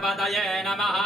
गणपतये नमः।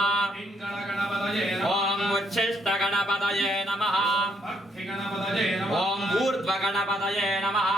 ॐ उच्छिष्टगणपतये नमः। भक्तिगणपतये नमः ॐ ऊर्ध्वगणपतये नमः।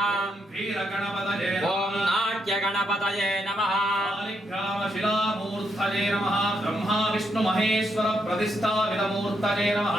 ॐ नमः नाट्यगणपतये नमः। शालिग्रामशिलामूर्तये नमः। ब्रह्मा विष्णु महेश्वर प्रतिष्ठाविदमूर्तये नमः।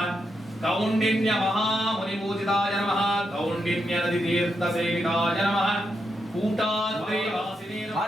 कौण्डिन्य महामुनिपूजिताय नमः। कौण्डिन्य नदी तीर्थसेविताय नमः। कूटाद्रिवासिने नमः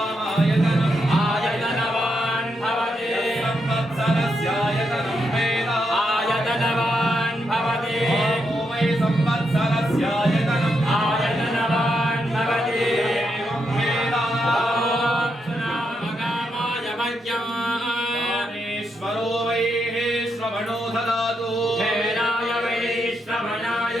हेराय वैश्रवणाय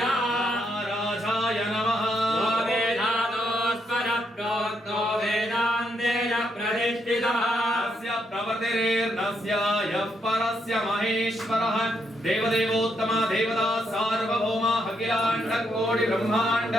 वेदादोस्वरप्रोक्तो वेदान्तेन प्रतिष्ठितः। प्रवर्तिरेर्नस्य यः परस्य महेश्वरः। देवदेवोत्तम देवता सार्वभौम ब्रह्माण्ड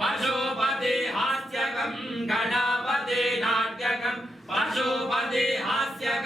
वायुपति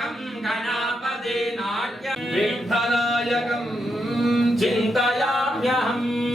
हास्यकं गणपति नाट्यं।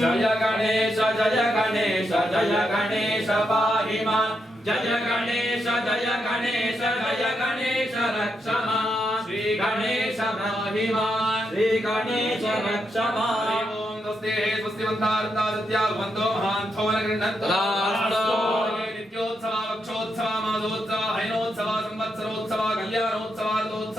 जय गणेश जय गणेश जय गणेश पाहि मा जय गणेश जय गणेश जय गणेश रक्ष मा श्री गणेश पाहि मा श्री गणेश रक्ष मा ॐ स्वस्ति स्वस्तिवन्तार्ता सत्या भवन्तो महान्तो न गृह्णन्तु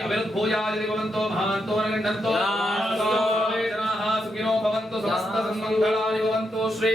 दिने दिने अविरुद्धभूयादि भवन्तो महान्तो न गृह्णन्तु तथास्तु। सर्वे जनाः सुखिनो भवन्तु समस्त सन्मङ्गलानि भवन्तु श्री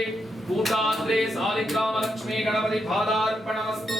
कूटाद्रे सालिग्रामलक्ष्मी गणपति पादार्पणमस्तु